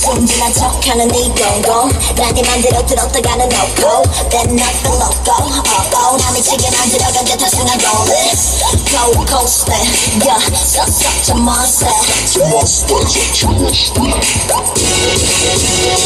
순진한 척하는 이 동공 나네 맘대로 들었다가는 놓고 Then nothing loco 어고 남의 책에 안 들어간 듯 한순간 고를 Go coaster Yeah such such a monster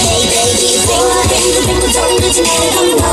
Hey baby 빙글빙글 돌리지 말고 no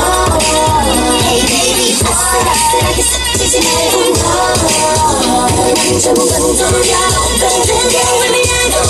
Hey baby 아슬아슬하게 스치지 말고 no 난 조금은 돌려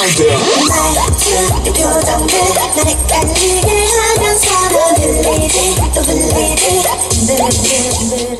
그 down 말투 표정들 날 헷갈리게 하면서도 들리지 또 들리지 들리지